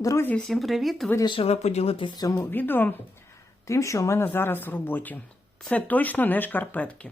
Друзі, всім привіт! Вирішила поділитися в цьому відео тим, що у мене зараз в роботі. Це точно не шкарпетки.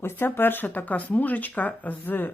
Ось ця перша така смужечка з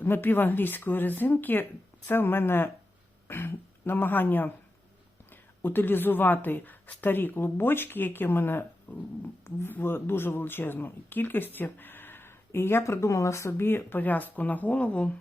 напіванглійської резинки. Це в мене намагання утилізувати старі клубочки, які в мене в дуже величезній кількості. І я придумала собі пов'язку на голову.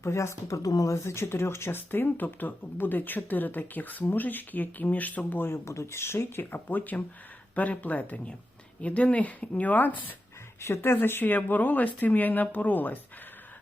Пов'язку придумала з чотирьох частин, тобто буде чотири таких смужечки, які між собою будуть зшиті, а потім переплетені. Єдиний нюанс, що те, за що я боролась, тим я й напоролась.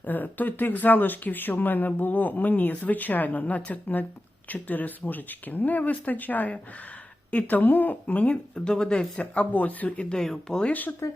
Е, Той тих залишків, що в мене було, мені, звичайно, на на чотири смужечки не вистачає. І тому мені доведеться або цю ідею полишити,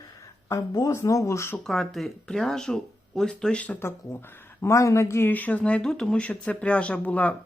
або знову шукати пряжу ось точно таку. Маю надію, що знайду, тому що ця пряжа була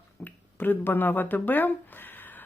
придбана в АТБ,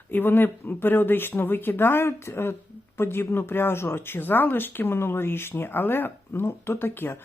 і вони періодично викидають е, подібну пряжу чи залишки минулорічні, але ну, то таке.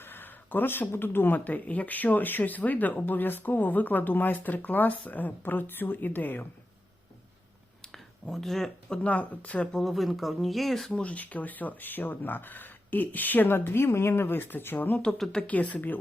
Коротше, буду думати, якщо щось вийде, обов'язково викладу майстер-клас е, про цю ідею. Отже, одна це половинка однієї смужечки, ось ще одна. І ще на дві мені не вистачило. Ну, тобто таке собі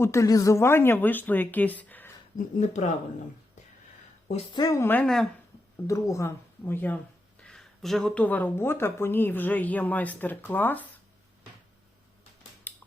утилізування вийшло якесь неправильно. Ось це у мене друга моя вже готова робота, по ній вже є майстер-клас.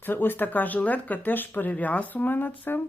Це ось така жилетка, теж перев'яз у мене це.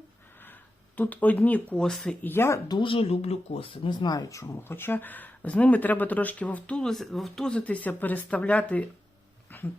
Тут одні коси, і я дуже люблю коси. Не знаю чому. Хоча з ними треба трошки вовтуз- вовтузитися, переставляти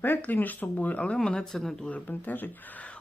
петлі між собою, але мене це не дуже бентежить.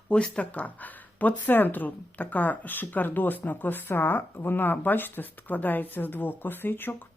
Ось така. По центру така шикардосна коса. Вона, бачите, складається з двох косичок,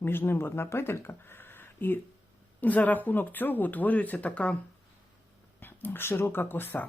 між ними одна петелька. І за рахунок цього утворюється така широка коса.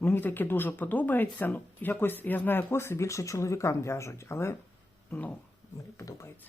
Мені таке дуже подобається. Ну, якось я знаю, коси більше чоловікам в'яжуть, але ну, мені подобається.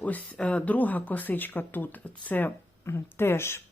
Ось е, друга косичка тут це теж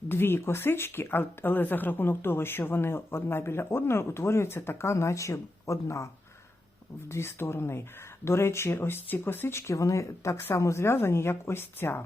дві косички, але за рахунок того, що вони одна біля одної, утворюється така, наче одна в дві сторони. До речі, ось ці косички, вони так само зв'язані, як ось ця.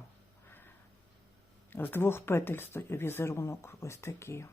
З двох петель візерунок ось такий.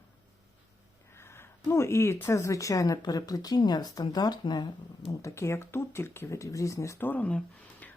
Ну і це звичайне переплетіння, стандартне, ну, таке як тут, тільки в різні сторони.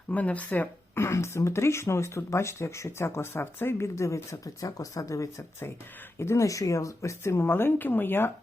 У мене все симетрично. Ось тут, бачите, якщо ця коса в цей бік дивиться, то ця коса дивиться в цей. Єдине, що я ось цими маленькими я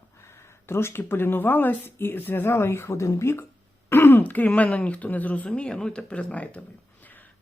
трошки полінувалась і зв'язала їх в один бік. Крім мене ніхто не зрозуміє, ну і тепер знаєте ви.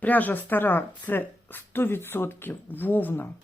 Пряжа стара це 100% вовна.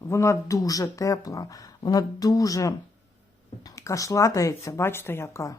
Вона дуже тепла, вона дуже кашлатається, бачите, яка.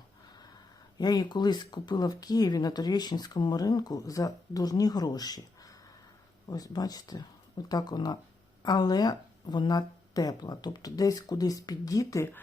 Я її колись купила в Києві на Торвєчинському ринку за дурні гроші. Ось, бачите, отак вона. Але вона тепла. Тобто десь кудись піддіти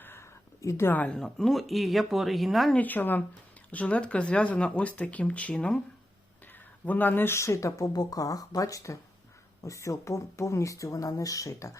ідеально. Ну і я пооригінальничала. Жилетка зв'язана ось таким чином. Вона не зшита по боках, бачите? Ось цього, повністю вона не зшита.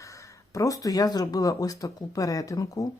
Просто я зробила ось таку перетинку.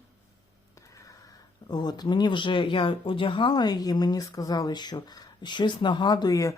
От, мені вже я одягала її, мені сказали, що щось нагадує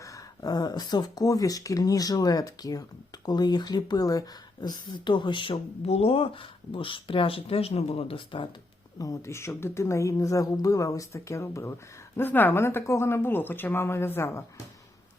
е, совкові шкільні жилетки, коли їх ліпили з того, що було, бо ж пряжі теж не було достати. От, і щоб дитина її не загубила, ось таке робила. Не знаю, в мене такого не було, хоча мама в'язала.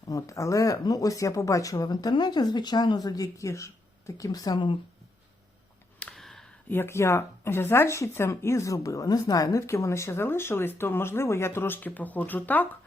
От, але ну, ось я побачила в інтернеті, звичайно, завдяки таким самим як я в'язальщицям і зробила. Не знаю, нитки в мене ще залишились, то можливо я трошки походжу так,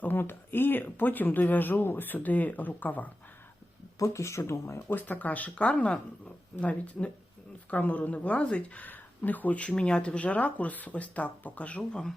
от, і потім дов'яжу сюди рукава. Поки що думаю. Ось така шикарна, навіть не, в камеру не влазить. Не хочу міняти вже ракурс, ось так покажу вам.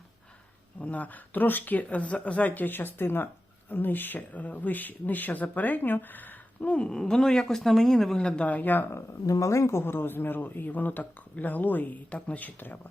Вона трошки задня частина нижче, е, вище, нижча за передню. Ну, воно якось на мені не виглядає. Я не маленького розміру, і воно так лягло, і так наче треба.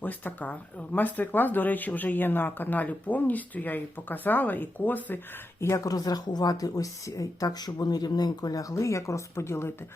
Ось така. Майстер-клас, до речі, вже є на каналі повністю. Я її показала, і коси, і як розрахувати ось е, так, щоб вони рівненько лягли, як розподілити.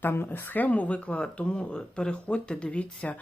Там схему виклала, тому переходьте, дивіться.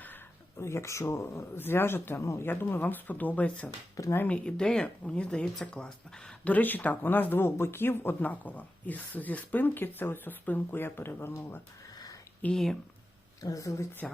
Якщо зв'яжете, ну, я думаю, вам сподобається. Принаймні, ідея, мені здається, класна. До речі, так, вона з двох боків однакова. І зі спинки, це ось ось спинку я перевернула, і з лиця.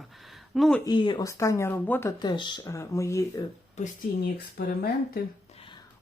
Ну і остання робота теж е, мої е, постійні експерименти.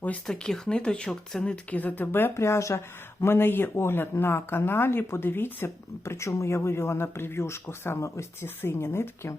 Ось таких ниточок, це нитки ЗТБ пряжа. У мене є огляд на каналі. Подивіться, причому я вивела на прев'юшку саме ось ці сині нитки,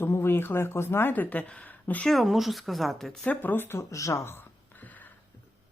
тому ви їх легко знайдете. Ну, що я вам можу сказати? Це просто жах.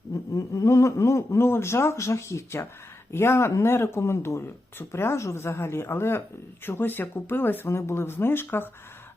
Ну, ну, ну, ну от жах, жахіття. Я не рекомендую цю пряжу взагалі, але чогось я купилась, вони були в знижках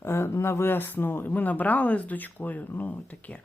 е, на весну. Ми набрали з дочкою. Ну, таке.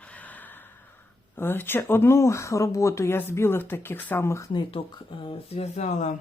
Е, Одну роботу я з білих таких самих ниток е, зв'язала,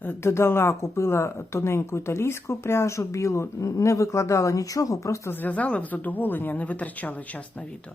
додала, купила тоненьку італійську пряжу білу, не викладала нічого, просто зв'язала в задоволення, не витрачала час на відео.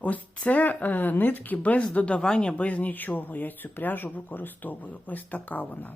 Ось це е, нитки без додавання, без нічого. Я цю пряжу використовую. Ось така вона.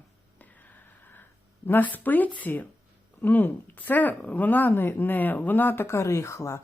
На спиці, ну, це вона не, не вона така рихла,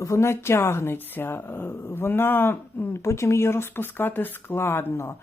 вона тягнеться, е, вона потім її розпускати складно.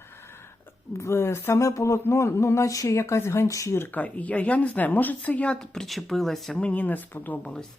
Саме полотно, ну, наче якась ганчірка. Я, я не знаю, може, це я причепилася, мені не сподобалось.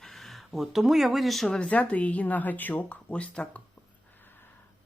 От, тому я вирішила взяти її на гачок. Ось так.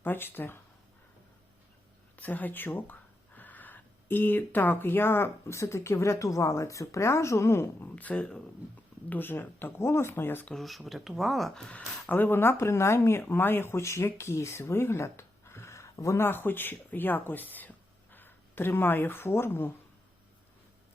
Бачите? Це гачок. І так, я все-таки врятувала цю пряжу. Ну, це дуже так голосно, я скажу, що врятувала. Але вона принаймні має хоч якийсь вигляд. Вона хоч якось тримає форму.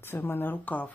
Це в мене рукав.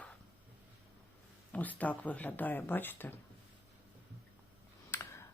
Ось так виглядає, бачите?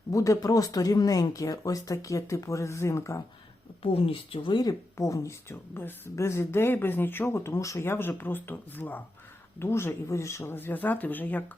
Буде просто рівненьке, ось таке, типу резинка, повністю виріб, повністю, без, без ідей, без нічого, тому що я вже просто зла. Дуже і вирішила зв'язати вже як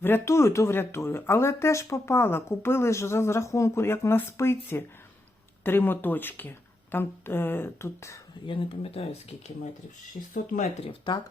врятую, то врятую. Але теж попала. Купили ж з рахунку, як на спиці, три моточки. Там е, тут, я не пам'ятаю скільки метрів, 600 метрів, так?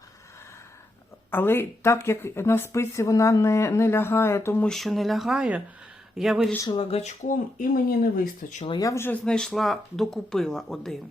Але так як на спиці вона не, не лягає, тому що не лягає, я вирішила гачком і мені не вистачило. Я вже знайшла, докупила один.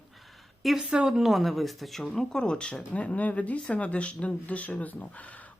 І все одно не вистачило. Ну, коротше, не, не ведіться на деш, дешевизну.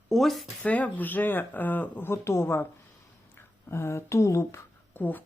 Ось це вже е, готова е, тулуб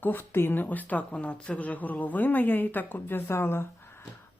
ковтини. Ось так вона. Це вже горловина, я її так обв'язала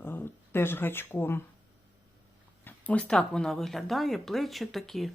е, теж гачком. Ось так вона виглядає, плечі такі.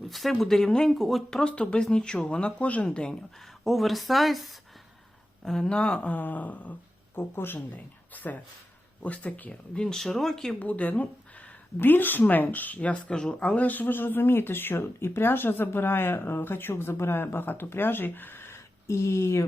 Все буде рівненько, от просто без нічого, на кожен день. Оверсайз е, на е, кожен день. Все. Ось таке. Він широкий буде. Ну, більш-менш, я скажу, але ж ви ж розумієте, що і пряжа забирає, гачок забирає багато пряжі, і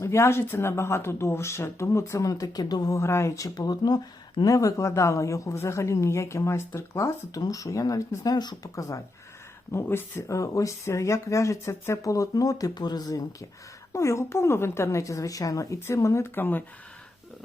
в'яжеться набагато довше, тому це в мене таке довгограюче полотно. Не викладала його взагалі ніякі майстер-класи, тому що я навіть не знаю, що показати. Ну, ось, е, ось як в'яжеться це полотно типу резинки. Ну, його повно в інтернеті, звичайно, і цими нитками е,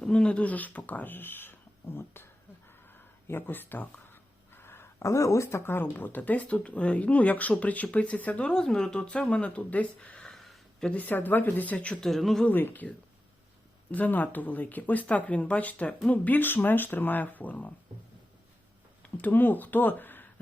ну, не дуже ж покажеш. От. Якось так. Але ось така робота. Десь тут, е, ну, якщо причепитися до розміру, то це в мене тут десь 52-54. Ну, великі. Занадто великі. Ось так він, бачите, ну, більш-менш тримає форму. Тому, хто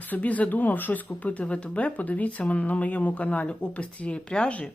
собі задумав щось купити ВТБ, подивіться на моєму каналі опис цієї пряжі.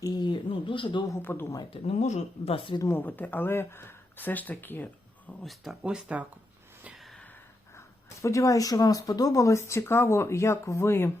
І ну, дуже довго подумайте. Не можу вас відмовити, але все ж таки ось так. Ось так. Сподіваюся, що вам сподобалось. Цікаво, як ви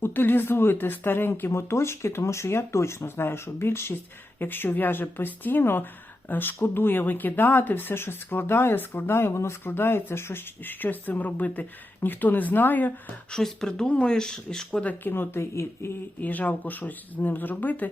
утилізуєте старенькі моточки, тому що я точно знаю, що більшість, якщо в'яже постійно, е, шкодує викидати, все щось складає, складає, воно складається, щось, щось з цим робити. Ніхто не знає, щось придумуєш, і шкода кинути, і, і, і жалко щось з ним зробити.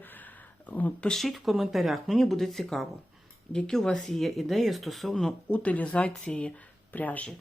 Пишіть в коментарях, мені буде цікаво, які у вас є ідеї стосовно утилізації пряжі.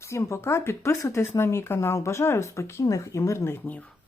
Всім пока, підписуйтесь на мій канал. Бажаю спокійних і мирних днів.